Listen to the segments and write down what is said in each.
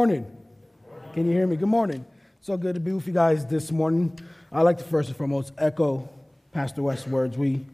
morning. Can you hear me? Good morning. So good to be with you guys this morning. I'd like to first and foremost echo Pastor West's words. We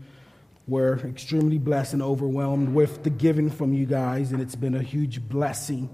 were extremely blessed and overwhelmed with the giving from you guys, and it's been a huge blessing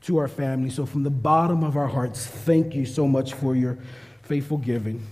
to our family. So, from the bottom of our hearts, thank you so much for your faithful giving.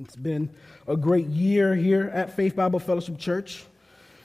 It's been a great year here at Faith Bible Fellowship Church.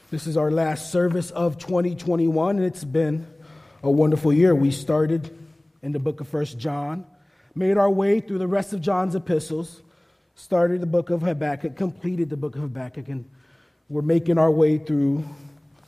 This is our last service of 2021, and it's been a wonderful year. We started in the book of First John, made our way through the rest of John's epistles, started the book of Habakkuk, completed the book of Habakkuk, and we're making our way through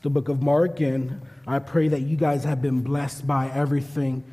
the book of Mark. And I pray that you guys have been blessed by everything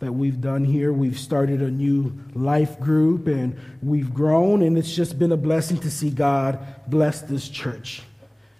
that we've done here. We've started a new life group and we've grown, and it's just been a blessing to see God bless this church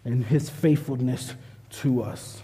and his faithfulness to us.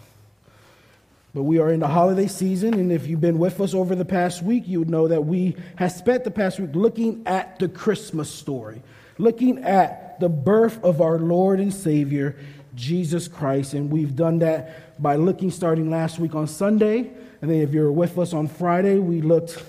But we are in the holiday season, and if you've been with us over the past week, you would know that we have spent the past week looking at the Christmas story, looking at the birth of our Lord and Savior, Jesus Christ. And we've done that by looking starting last week on Sunday. And then if you're with us on Friday, we looked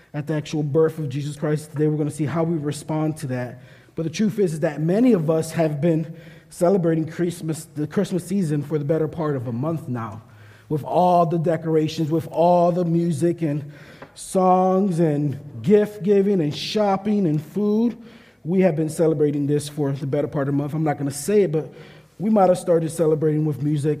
at the actual birth of Jesus Christ. Today we're going to see how we respond to that. But the truth is, is that many of us have been celebrating Christmas, the Christmas season for the better part of a month now with all the decorations, with all the music and songs and gift giving and shopping and food. We have been celebrating this for the better part of the month. I'm not going to say it, but we might have started celebrating with music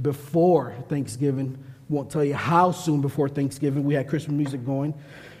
before Thanksgiving. Won't tell you how soon before Thanksgiving we had Christmas music going.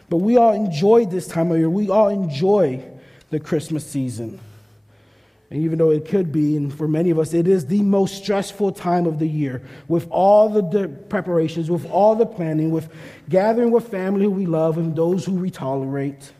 But we all enjoyed this time of year. We all enjoy the Christmas season. And even though it could be, and for many of us, it is the most stressful time of the year with all the preparations, with all the planning, with gathering with family who we love and those who we tolerate.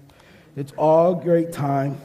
It's all great time.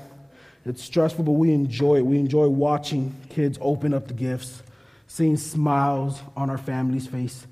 It's stressful, but we enjoy it. We enjoy watching kids open up the gifts, seeing smiles on our family's face.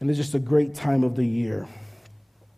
And it's just a great time of the year.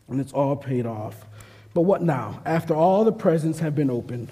And it's all paid off. But what now? After all the presents have been opened,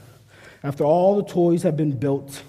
after all the toys have been built,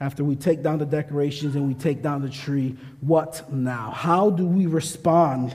after we take down the decorations and we take down the tree, what now? How do we respond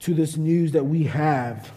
to this news that we have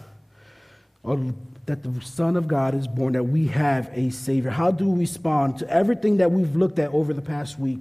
that the Son of God is born, that we have a Savior? How do we respond to everything that we've looked at over the past week?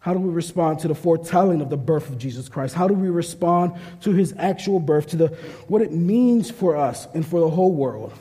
How do we respond to the foretelling of the birth of Jesus Christ? How do we respond to his actual birth, to the, what it means for us and for the whole world?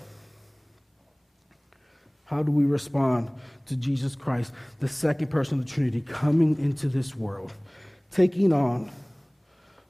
How do we respond to Jesus Christ, the second person of the Trinity, coming into this world, taking on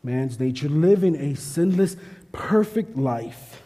man's nature, living a sinless, perfect life,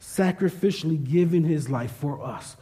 sacrificially giving his life for us,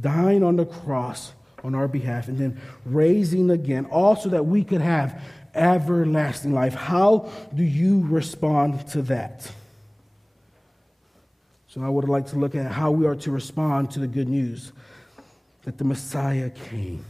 dying on the cross on our behalf, and then raising again, also that we could have everlasting life? How do you respond to that? So I would like to look at how we are to respond to the good news that the Messiah came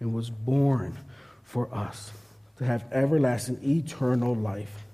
and was born for us to have everlasting, eternal life.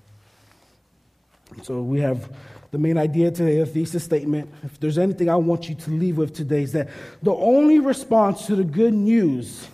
So we have the main idea today, a thesis statement. If there's anything I want you to leave with today, is that the only response to the good news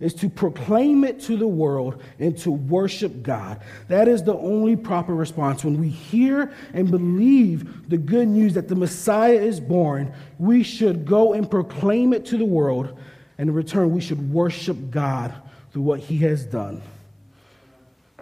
is to proclaim it to the world and to worship God. That is the only proper response. When we hear and believe the good news that the Messiah is born, we should go and proclaim it to the world. And in return, we should worship God through what he has done.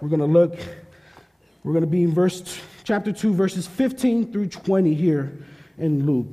We're going to look, we're going to be in verse chapter 2, verses 15 through 20 here in Luke.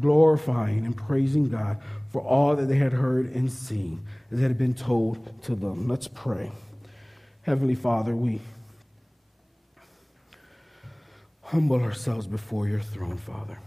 glorifying and praising God for all that they had heard and seen as had been told to them. Let's pray. Heavenly Father, we humble ourselves before your throne, Father.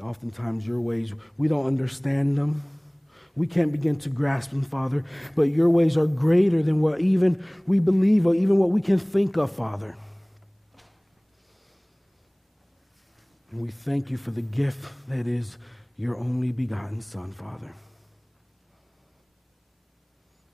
Oftentimes, your ways, we don't understand them. We can't begin to grasp them, Father, but your ways are greater than what even we believe or even what we can think of, Father. And we thank you for the gift that is your only begotten Son, Father.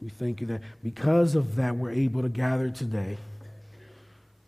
We thank you that because of that, we're able to gather today.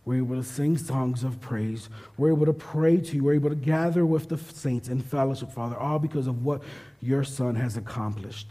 We're able to sing songs of praise. We're able to pray to you. We're able to gather with the saints in fellowship, Father, all because of what your Son has accomplished.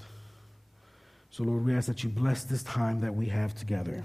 So, Lord, we ask that you bless this time that we have together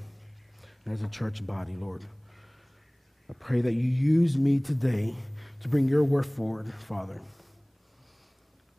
as a church body, Lord. I pray that you use me today to bring your word forward, Father.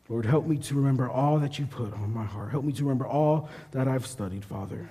Lord, help me to remember all that you put on my heart. Help me to remember all that I've studied, Father.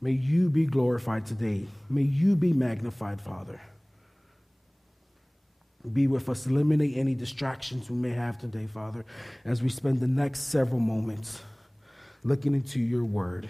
May you be glorified today. May you be magnified, Father. Be with us. Eliminate any distractions we may have today, Father, as we spend the next several moments looking into your word.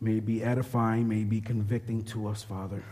May it be edifying, may it be convicting to us, Father.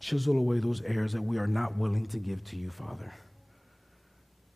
Chisel away those errors that we are not willing to give to you, Father.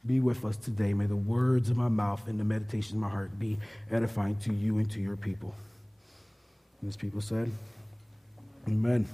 Be with us today. May the words of my mouth and the meditation of my heart be edifying to you and to your people. And as people said, Amen.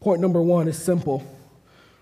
Point number one is simple.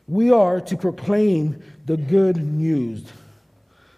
We are to proclaim the good news.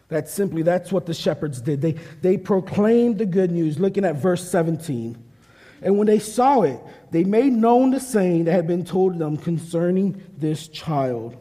That's simply, that's what the shepherds did. They, they proclaimed the good news. Looking at verse 17. And when they saw it, they made known the saying that had been told them concerning this child.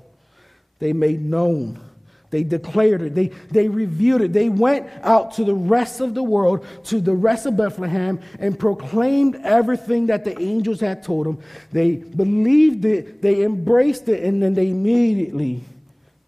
They made known they declared it. They, they reviewed it. They went out to the rest of the world, to the rest of Bethlehem, and proclaimed everything that the angels had told them. They believed it. They embraced it. And then they immediately,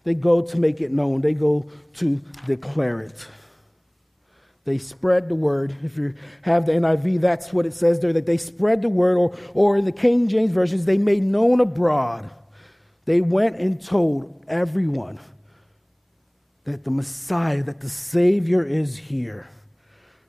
they go to make it known. They go to declare it. They spread the word. If you have the NIV, that's what it says there, that they spread the word. Or, or in the King James versions, they made known abroad. They went and told everyone that the Messiah, that the Savior is here.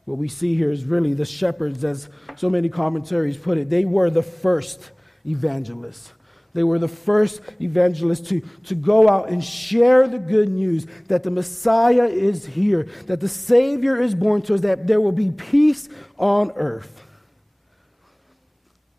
What we see here is really the shepherds, as so many commentaries put it, they were the first evangelists. They were the first evangelists to, to go out and share the good news that the Messiah is here, that the Savior is born to us, that there will be peace on earth.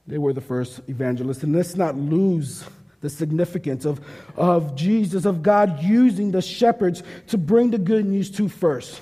They were the first evangelists. And let's not lose the significance of, of Jesus, of God using the shepherds to bring the good news to first.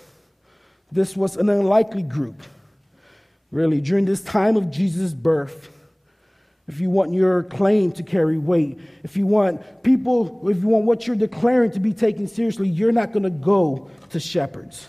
This was an unlikely group. Really, during this time of Jesus' birth, if you want your claim to carry weight, if you want people, if you want what you're declaring to be taken seriously, you're not going to go to shepherds.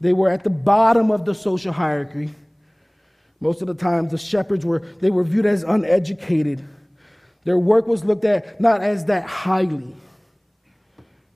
They were at the bottom of the social hierarchy. Most of the times, the shepherds were, they were viewed as uneducated their work was looked at not as that highly.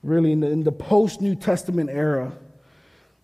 Really, in the, in the post New Testament era,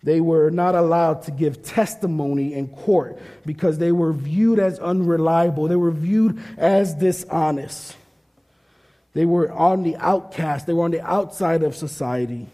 they were not allowed to give testimony in court because they were viewed as unreliable. They were viewed as dishonest. They were on the outcast, they were on the outside of society.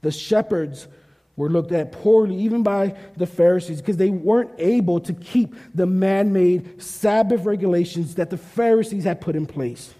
The shepherds were looked at poorly, even by the Pharisees, because they weren't able to keep the man made Sabbath regulations that the Pharisees had put in place.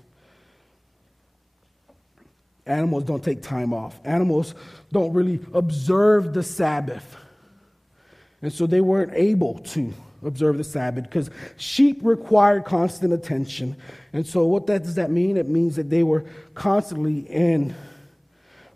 Animals don't take time off, animals don't really observe the Sabbath. And so they weren't able to observe the Sabbath because sheep required constant attention. And so, what that, does that mean? It means that they were constantly in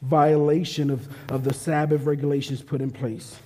violation of, of the Sabbath regulations put in place.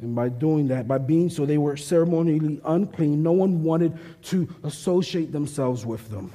And by doing that, by being so, they were ceremonially unclean. No one wanted to associate themselves with them.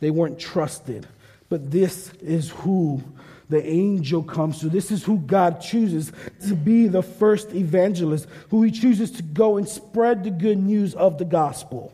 They weren't trusted. But this is who the angel comes to. This is who God chooses to be the first evangelist, who he chooses to go and spread the good news of the gospel.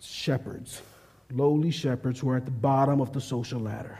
Shepherds lowly shepherds who are at the bottom of the social ladder.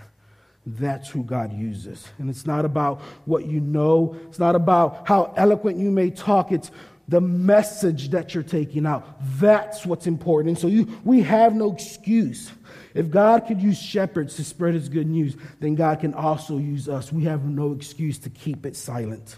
That's who God uses. And it's not about what you know, it's not about how eloquent you may talk, it's the message that you're taking out. That's what's important. And so you, we have no excuse. If God could use shepherds to spread his good news, then God can also use us. We have no excuse to keep it silent.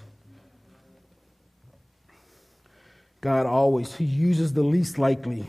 God always, he uses the least likely.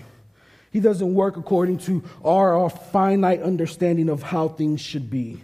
He doesn't work according to our, our finite understanding of how things should be.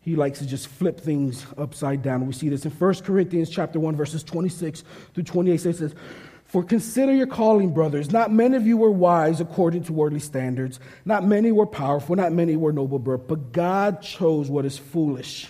He likes to just flip things upside down. We see this in 1 Corinthians chapter 1, verses 26 through 28. It says, For consider your calling, brothers. Not many of you were wise according to worldly standards. Not many were powerful. Not many were noble birth. But God chose what is foolish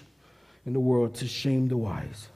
in the world to shame the wise.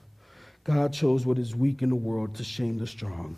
God chose what is weak in the world to shame the strong.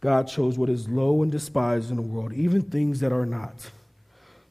God chose what is low and despised in the world, even things that are not,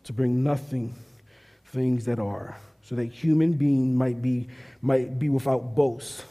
to bring nothing things that are, so that human being might be, might be without boast,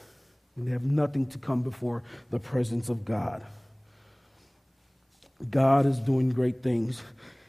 and have nothing to come before the presence of God. God is doing great things.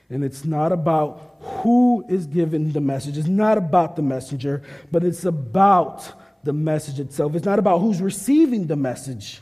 And it's not about who is giving the message. It's not about the messenger, but it's about the message itself. It's not about who's receiving the message,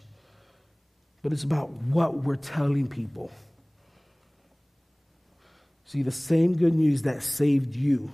but it's about what we're telling people. See, the same good news that saved you,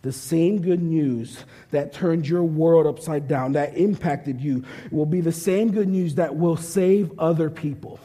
the same good news that turned your world upside down, that impacted you, will be the same good news that will save other people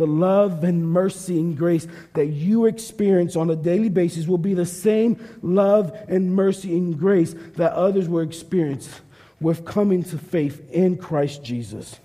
the love and mercy and grace that you experience on a daily basis will be the same love and mercy and grace that others will experience with coming to faith in Christ Jesus.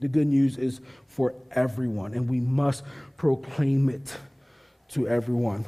The good news is for everyone, and we must proclaim it to everyone.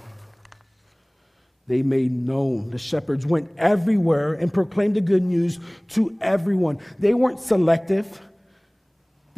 They made known. The shepherds went everywhere and proclaimed the good news to everyone. They weren't selective.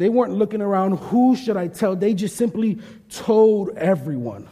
They weren't looking around, who should I tell? They just simply told everyone.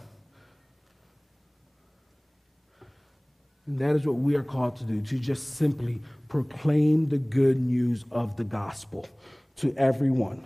And that is what we are called to do, to just simply proclaim the good news of the gospel to everyone.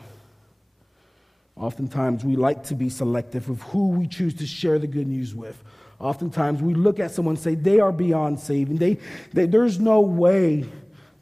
Oftentimes, we like to be selective of who we choose to share the good news with. Oftentimes, we look at someone and say, they are beyond saving. They, they, there's no way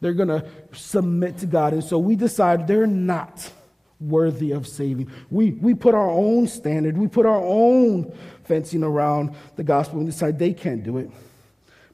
they're going to submit to God. And so we decide they're not worthy of saving. We, we put our own standard, we put our own fencing around the gospel and decide they can't do it.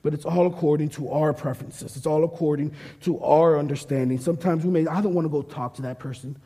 But it's all according to our preferences. It's all according to our understanding. Sometimes we may, I don't want to go talk to that person.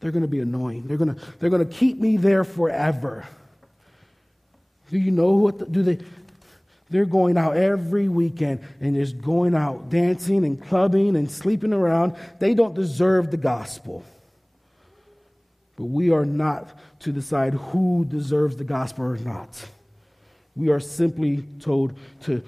They're going to be annoying. They're going to, they're going to keep me there forever. Do you know what the, do they they're going out every weekend and just going out dancing and clubbing and sleeping around. They don't deserve the gospel. But we are not to decide who deserves the gospel or not. We are simply told to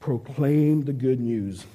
proclaim the good news.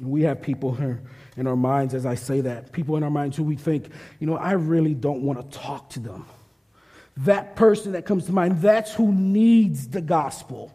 We have people here in our minds, as I say that, people in our minds who we think, you know, I really don't want to talk to them. That person that comes to mind, that's who needs the gospel.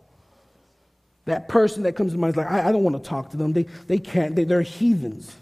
That person that comes to mind is like, I, I don't want to talk to them. They, they can't, they, they're heathens.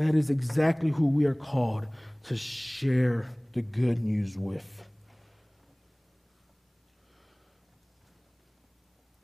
That is exactly who we are called to share the good news with.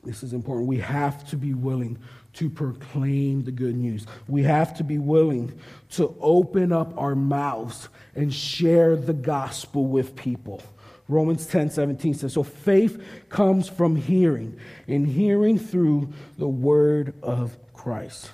This is important. We have to be willing to proclaim the good news. We have to be willing to open up our mouths and share the gospel with people. Romans 10 17 says, So faith comes from hearing, and hearing through the word of Christ.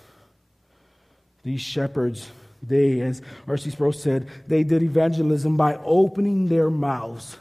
These shepherds they, as R.C. Sproul said, they did evangelism by opening their mouths.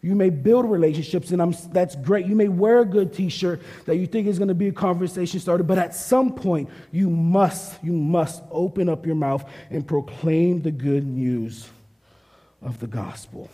You may build relationships, and I'm, that's great. You may wear a good T-shirt that you think is going to be a conversation starter, but at some point, you must, you must open up your mouth and proclaim the good news of the gospel.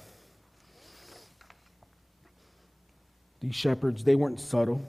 These shepherds, they weren't subtle.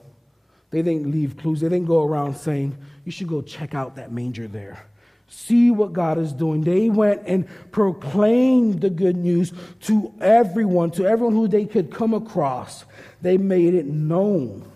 They didn't leave clues. They didn't go around saying, "You should go check out that manger there." see what God is doing. They went and proclaimed the good news to everyone, to everyone who they could come across. They made it known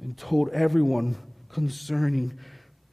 and told everyone concerning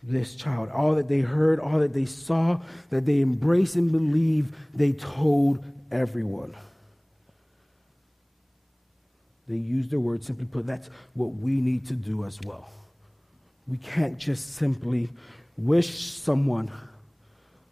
this child. All that they heard, all that they saw, that they embraced and believed, they told everyone. They use their word simply put. That's what we need to do as well. We can't just simply wish someone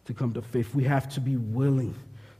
to come to faith, we have to be willing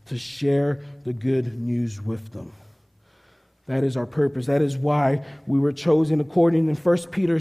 to share the good news with them. That is our purpose. That is why we were chosen according in 1 Peter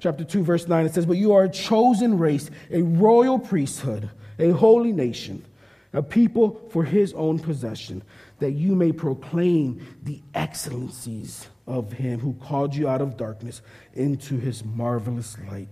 chapter 2 verse 9 it says, "But you are a chosen race, a royal priesthood, a holy nation, a people for his own possession, that you may proclaim the excellencies of him who called you out of darkness into his marvelous light."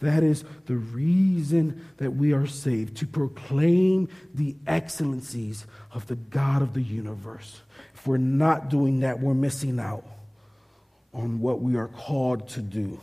That is the reason that we are saved, to proclaim the excellencies of the God of the universe. If we're not doing that, we're missing out on what we are called to do.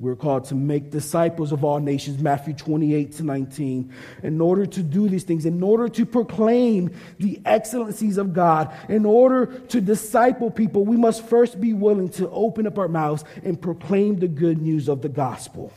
We're called to make disciples of all nations, Matthew 28 to 19. In order to do these things, in order to proclaim the excellencies of God, in order to disciple people, we must first be willing to open up our mouths and proclaim the good news of the gospel.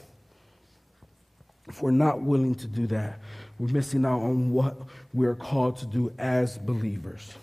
If we're not willing to do that, we're missing out on what we're called to do as believers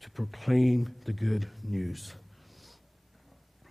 to proclaim the good news.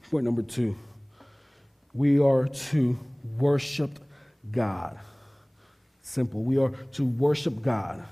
Point number two we are to worship God. Simple. We are to worship God.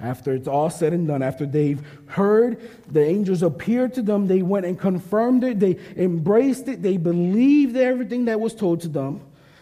After it's all said and done, after they've heard the angels appear to them, they went and confirmed it, they embraced it, they believed everything that was told to them,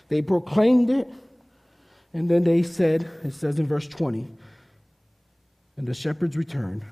they proclaimed it, and then they said, it says in verse 20, and the shepherds returned,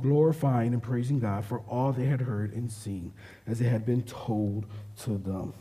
glorifying and praising God for all they had heard and seen, as it had been told to them.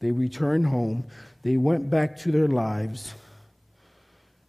They returned home. They went back to their lives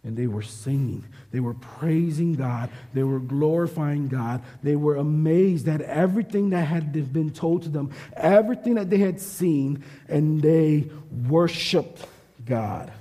and they were singing. They were praising God. They were glorifying God. They were amazed at everything that had been told to them, everything that they had seen, and they worshiped God.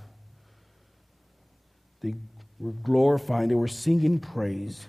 They were glorifying, they were singing praise.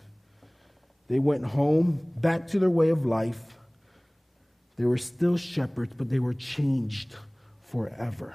They went home, back to their way of life. They were still shepherds, but they were changed forever.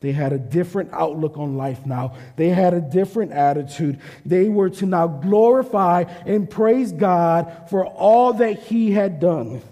They had a different outlook on life now. They had a different attitude. They were to now glorify and praise God for all that He had done.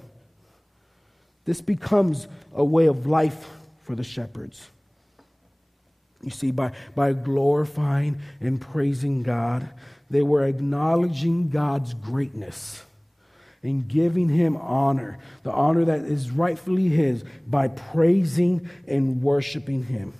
This becomes a way of life for the shepherds. You see, by, by glorifying and praising God, they were acknowledging God's greatness and giving him honor, the honor that is rightfully his, by praising and worshiping him.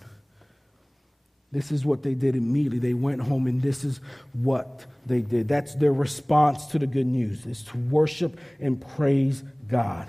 This is what they did immediately. They went home, and this is what they did. That's their response to the good news, is to worship and praise God.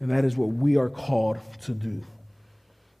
And that is what we are called to do.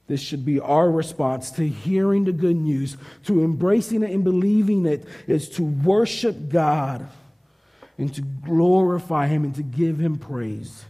This should be our response to hearing the good news, to embracing it and believing it, is to worship God and to glorify him and to give him praise.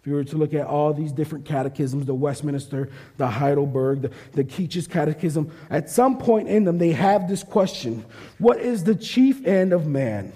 If you were to look at all these different catechisms, the Westminster, the Heidelberg, the, the Keach's catechism, at some point in them, they have this question What is the chief end of man?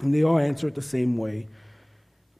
And they all answer it the same way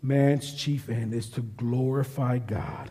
Man's chief end is to glorify God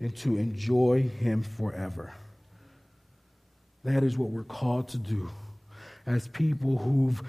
and to enjoy Him forever. That is what we're called to do as people who've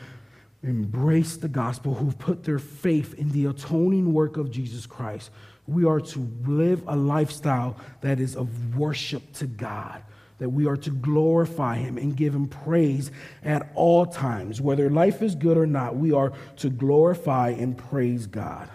embraced the gospel, who've put their faith in the atoning work of Jesus Christ, we are to live a lifestyle that is of worship to God, that we are to glorify Him and give Him praise at all times. Whether life is good or not, we are to glorify and praise God.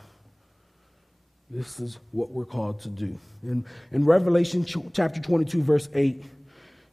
This is what we're called to do. In, in Revelation chapter 22, verse 8,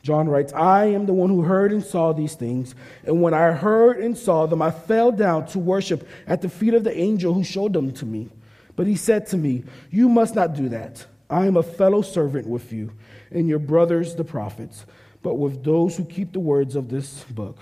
John writes, I am the one who heard and saw these things. And when I heard and saw them, I fell down to worship at the feet of the angel who showed them to me. But he said to me, You must not do that. I am a fellow servant with you and your brothers, the prophets, but with those who keep the words of this book.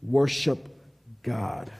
Worship God.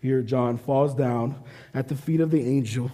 Here, John falls down at the feet of the angel,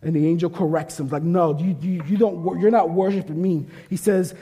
and the angel corrects him, like, No, you, you, you don't, you're not worshiping me. He says,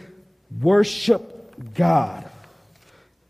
Worship God.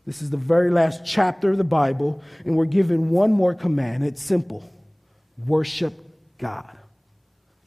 This is the very last chapter of the Bible, and we're given one more command. It's simple worship God.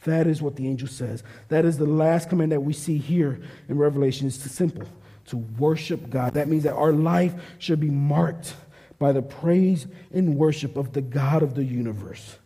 That is what the angel says. That is the last command that we see here in Revelation. It's simple to worship God. That means that our life should be marked by the praise and worship of the God of the universe.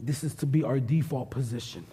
This is to be our default position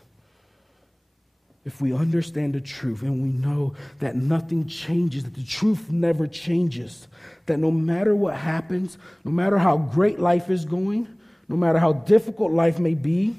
if we understand the truth and we know that nothing changes, that the truth never changes, that no matter what happens, no matter how great life is going, no matter how difficult life may be,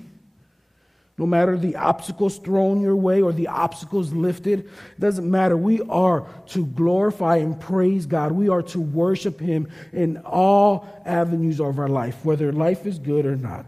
no matter the obstacles thrown your way or the obstacles lifted, it doesn't matter. We are to glorify and praise God. We are to worship Him in all avenues of our life, whether life is good or not.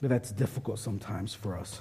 But that's difficult sometimes for us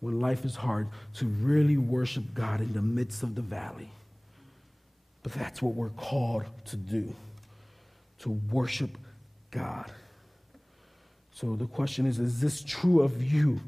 when life is hard to really worship God in the midst of the valley. But that's what we're called to do to worship God. So the question is is this true of you?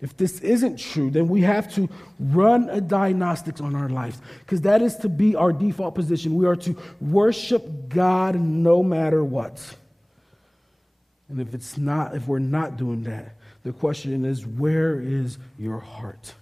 If this isn't true, then we have to run a diagnostics on our lives because that is to be our default position. We are to worship God no matter what. And if it's not, if we're not doing that, the question is, where is your heart?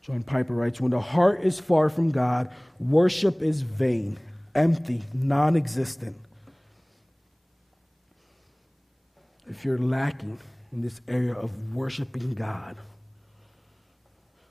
John Piper writes When the heart is far from God, worship is vain, empty, non existent. If you're lacking in this area of worshiping God,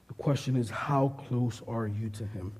the question is, how close are you to Him?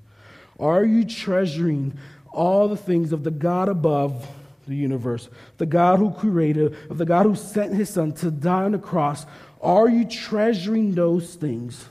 Are you treasuring all the things of the God above the universe, the God who created, of the God who sent his son to die on the cross, are you treasuring those things?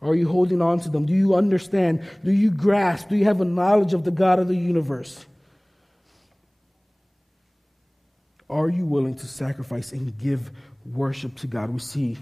Are you holding on to them? Do you understand? Do you grasp? Do you have a knowledge of the God of the universe? Are you willing to sacrifice and give worship to God? We see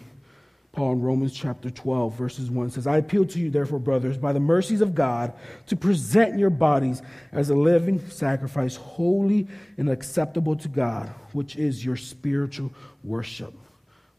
Paul in Romans chapter 12, verses 1 says, I appeal to you, therefore, brothers, by the mercies of God, to present your bodies as a living sacrifice, holy and acceptable to God, which is your spiritual worship.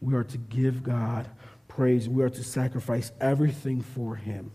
We are to give God praise. We are to sacrifice everything for Him.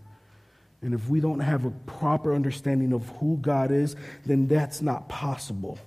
And if we don't have a proper understanding of who God is, then that's not possible.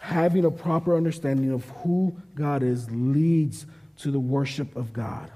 Having a proper understanding of who God is leads to the worship of God.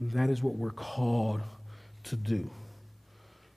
that is what we're called to do.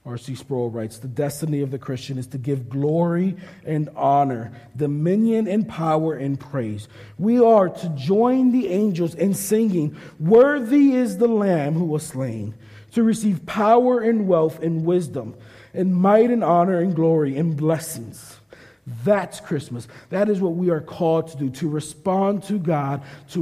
R.C. Sproul writes The destiny of the Christian is to give glory and honor, dominion and power and praise. We are to join the angels in singing, Worthy is the Lamb who was slain, to receive power and wealth and wisdom, and might and honor and glory and blessings. That's Christmas. That is what we are called to do to respond to God, to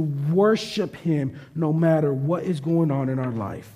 worship Him no matter what is going on in our life.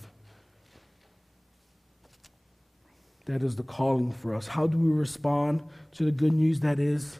That is the calling for us. How do we respond to the good news that is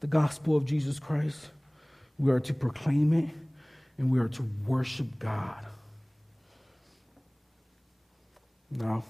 the gospel of Jesus Christ? We are to proclaim it and we are to worship God. Now,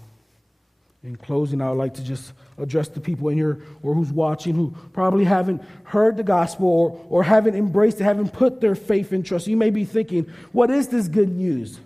in closing, I would like to just address the people in here or who's watching who probably haven't heard the gospel or, or haven't embraced it, haven't put their faith and trust. You may be thinking, what is this good news?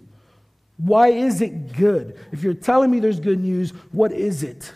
Why is it good? If you're telling me there's good news, what is it?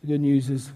The good news is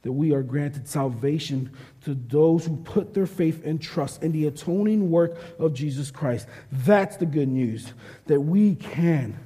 that we are granted salvation to those who put their faith and trust in the atoning work of Jesus Christ. That's the good news that we can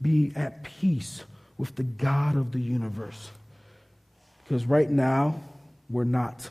be at peace with the God of the universe. Because right now, we're not.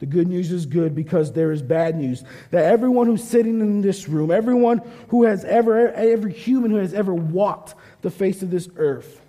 The good news is good because there is bad news. That everyone who's sitting in this room, everyone who has ever, every human who has ever walked the face of this earth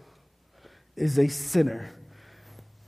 is a sinner.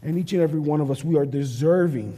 And each and every one of us, we are deserving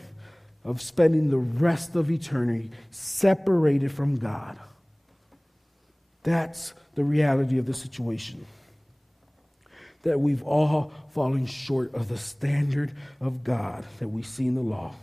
of spending the rest of eternity separated from God. That's the reality of the situation. That we've all fallen short of the standard of God that we see in the law.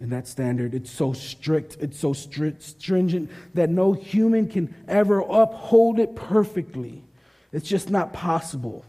And that standard, it's so strict, it's so strict, stringent that no human can ever uphold it perfectly. It's just not possible.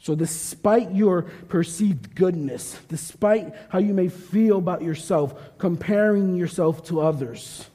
So, despite your perceived goodness, despite how you may feel about yourself, comparing yourself to others,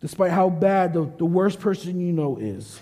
despite how bad the, the worst person you know is.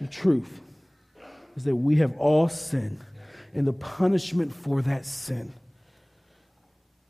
The truth is that we have all sinned, and the punishment for that sin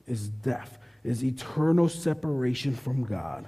is death, is eternal separation from God.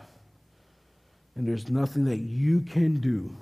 And there's nothing that you can do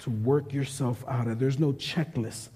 to work yourself out of. There's no checklist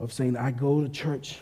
of saying, I go to church,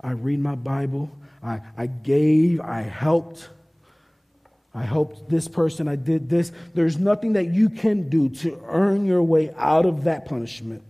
I read my Bible, I, I gave, I helped. I helped this person, I did this. There's nothing that you can do to earn your way out of that punishment.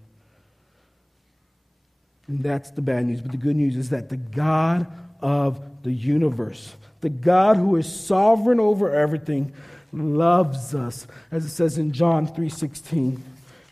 And that's the bad news. But the good news is that the God of the universe, the God who is sovereign over everything, loves us. As it says in John 3:16,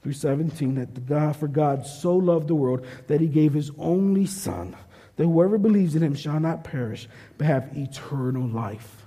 through 17 that the God for God so loved the world that he gave his only son that whoever believes in him shall not perish but have eternal life.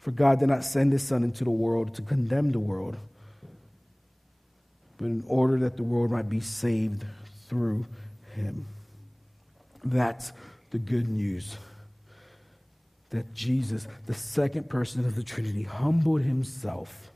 For God did not send his son into the world to condemn the world, but in order that the world might be saved through him. That's the good news. That Jesus, the second person of the Trinity, humbled himself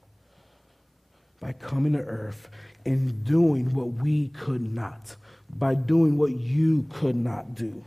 by coming to earth and doing what we could not, by doing what you could not do,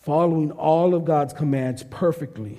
following all of God's commands perfectly,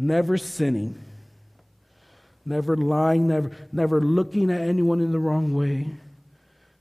never sinning, never lying, never, never looking at anyone in the wrong way,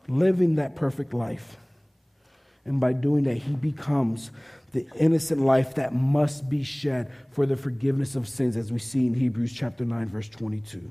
living that perfect life. And by doing that, he becomes the innocent life that must be shed for the forgiveness of sins, as we see in Hebrews chapter 9, verse 22.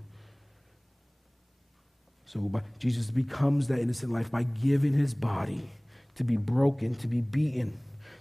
So Jesus becomes that innocent life by giving his body to be broken, to be beaten,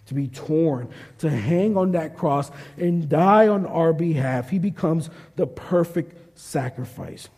to be torn, to hang on that cross and die on our behalf. He becomes the perfect sacrifice.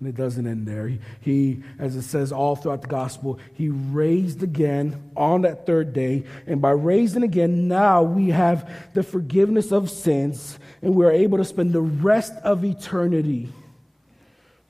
And it doesn't end there. He, he, as it says all throughout the gospel, he raised again on that third day. And by raising again, now we have the forgiveness of sins and we're able to spend the rest of eternity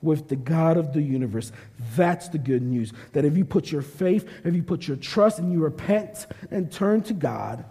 with the God of the universe. That's the good news. That if you put your faith, if you put your trust, and you repent and turn to God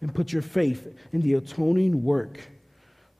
and put your faith in the atoning work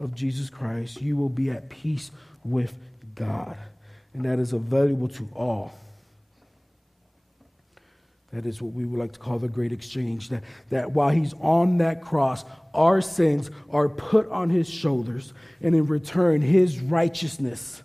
of Jesus Christ, you will be at peace with God. And that is available to all. That is what we would like to call the great exchange. That, that while he's on that cross, our sins are put on his shoulders, and in return, his righteousness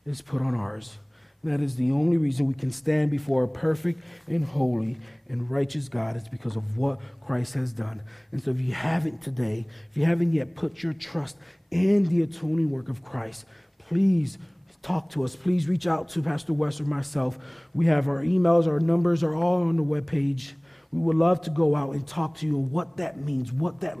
is put on ours. That is the only reason we can stand before a perfect and holy and righteous God is because of what Christ has done. And so if you haven't today, if you haven't yet put your trust in the atoning work of Christ, please talk to us. Please reach out to Pastor West or myself. We have our emails, our numbers are all on the webpage. We would love to go out and talk to you on what that means, what that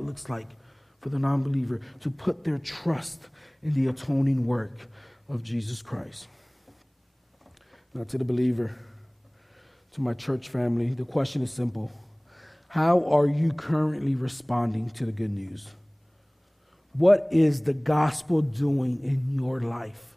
looks like for the non believer to put their trust in the atoning work of Jesus Christ. Now, to the believer, to my church family, the question is simple How are you currently responding to the good news? What is the gospel doing in your life?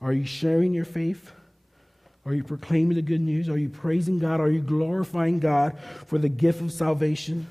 Are you sharing your faith? Are you proclaiming the good news? Are you praising God? Are you glorifying God for the gift of salvation?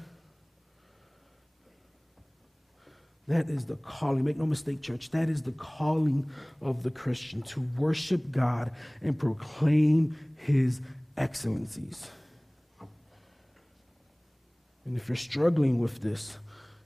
That is the calling. Make no mistake, church. That is the calling of the Christian to worship God and proclaim his excellencies. And if you're struggling with this,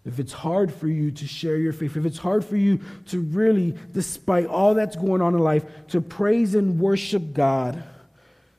if it's hard for you to share your faith, if it's hard for you to really, despite all that's going on in life, to praise and worship God,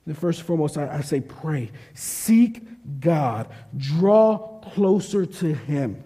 then first and foremost, I, I say pray. Seek God. Draw closer to Him.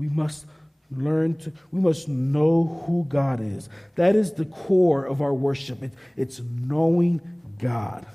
We must learn to, we must know who God is. That is the core of our worship. It, it's knowing God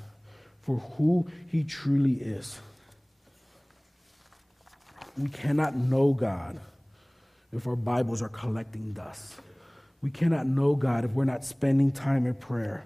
for who He truly is. We cannot know God if our Bibles are collecting dust. We cannot know God if we're not spending time in prayer.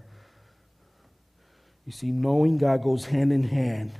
You see, knowing God goes hand in hand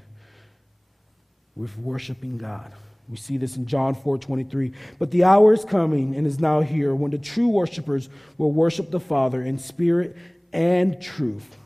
with worshiping God. We see this in John 4 23. But the hour is coming and is now here when the true worshipers will worship the Father in spirit and truth.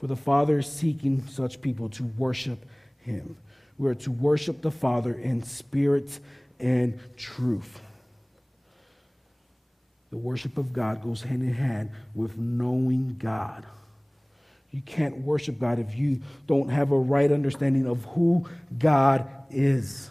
For the Father is seeking such people to worship him. We are to worship the Father in spirit and truth. The worship of God goes hand in hand with knowing God. You can't worship God if you don't have a right understanding of who God is.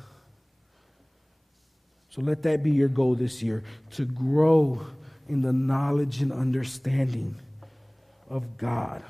So let that be your goal this year to grow in the knowledge and understanding of God.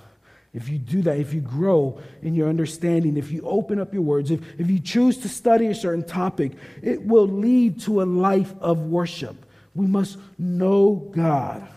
If you do that, if you grow in your understanding, if you open up your words, if, if you choose to study a certain topic, it will lead to a life of worship. We must know God.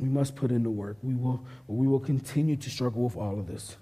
We must put in the work. We will, we will continue to struggle with all of this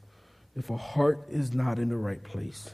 if our heart is not in the right place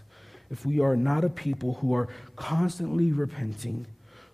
if we are not a people who are constantly repenting,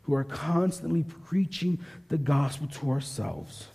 who are constantly preaching the gospel to ourselves,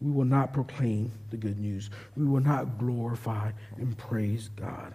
we will not proclaim the good news. We will not glorify and praise God.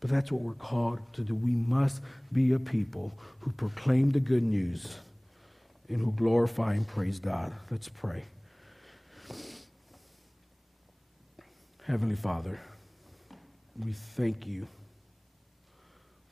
But that's what we're called to do. We must be a people who proclaim the good news and who glorify and praise God. Let's pray. Heavenly Father, we thank you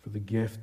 for the gift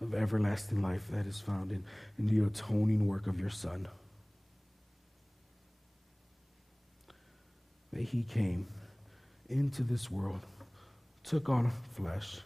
of everlasting life that is found in, in the atoning work of your Son. That he came into this world, took on flesh,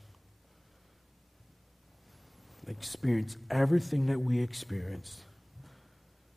experienced everything that we experienced,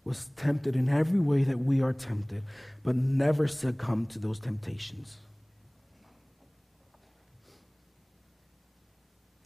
was tempted in every way that we are tempted, but never succumbed to those temptations.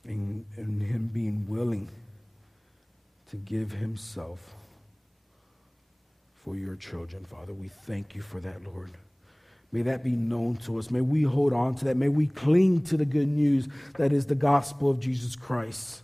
And, him being willing to give himself for your children, Father. We thank you for that, Lord. May that be known to us. May we hold on to that. May we cling to the good news that is the gospel of Jesus Christ.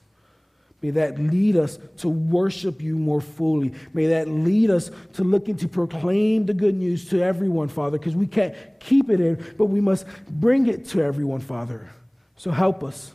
May that lead us to worship you more fully. May that lead us to looking to proclaim the good news to everyone, Father, because we can't keep it in, but we must bring it to everyone, Father. So help us.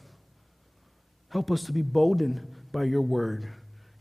Help us to be boldened by your word.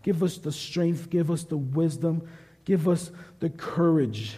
Give us the strength, give us the wisdom, give us the courage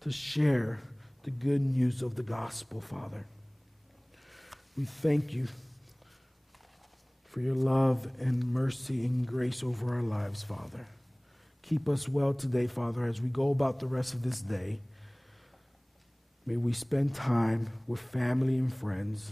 to share the good news of the gospel, Father. We thank you for your love and mercy and grace over our lives, Father. Keep us well today, Father, as we go about the rest of this day. May we spend time with family and friends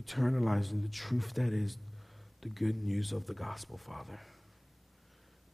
eternalizing the truth that is the good news of the gospel, Father.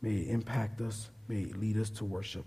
May it impact us, may it lead us to worship.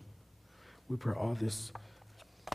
We pray all this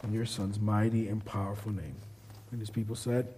in your Son's mighty and powerful name. And his people said,